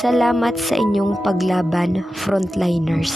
Salamat sa inyong paglaban, frontliners.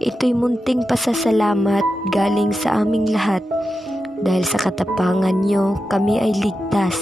Ito'y munting pasasalamat galing sa aming lahat dahil sa katapangan nyo kami ay ligtas.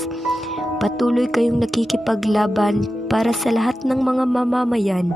Patuloy kayong nakikipaglaban para sa lahat ng mga mamamayan.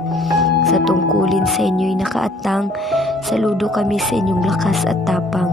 Sa tungkulin sa inyo'y nakaatang, saludo kami sa inyong lakas at tapang.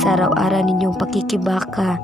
Sa araw-araw ninyong pakikibaka,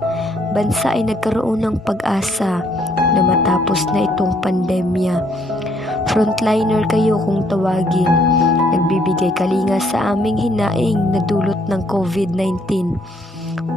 bansa ay nagkaroon ng pag-asa na matapos na itong pandemya. Frontliner kayo kung tawagin. Nagbibigay kalinga sa aming hinaing na dulot ng COVID-19.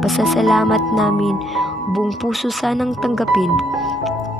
Pasasalamat namin, buong puso sanang tanggapin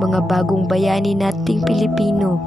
mga bagong bayani nating Pilipino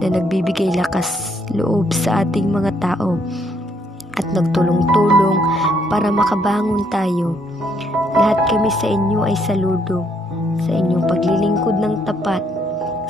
na nagbibigay lakas loob sa ating mga tao at nagtulong-tulong para makabangon tayo. Lahat kami sa inyo ay saludo sa inyong paglilingkod ng tapat.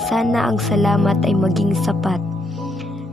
Sana ang salamat ay maging sapat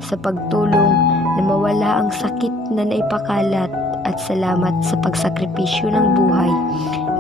sa pagtulong na mawala ang sakit na naipakalat at salamat sa pagsakripisyo ng buhay.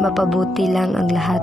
Mapabuti lang ang lahat.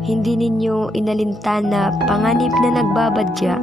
Hindi ninyo inalintana panganib na nagbabadya.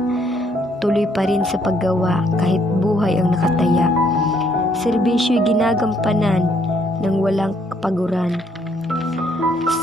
Tuloy pa rin sa paggawa kahit buhay ang nakataya. Serbisyo'y ginagampanan ng walang kapaguran.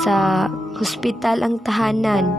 Sa hospital ang tahanan,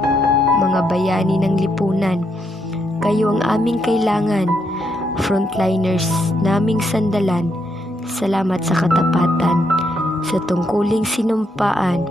mga bayani ng lipunan. Kayo ang aming kailangan, frontliners naming sandalan. Salamat sa katapatan, sa tungkuling sinumpaan.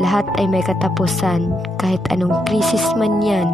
Lahat ay may katapusan, kahit anong krisis man yan.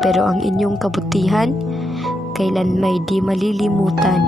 Pero ang inyong kabutihan, kailan may di malilimutan.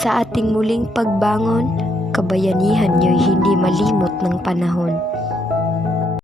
Sa ating muling pagbangon, kabayanihan niyo'y hindi malimot ng panahon.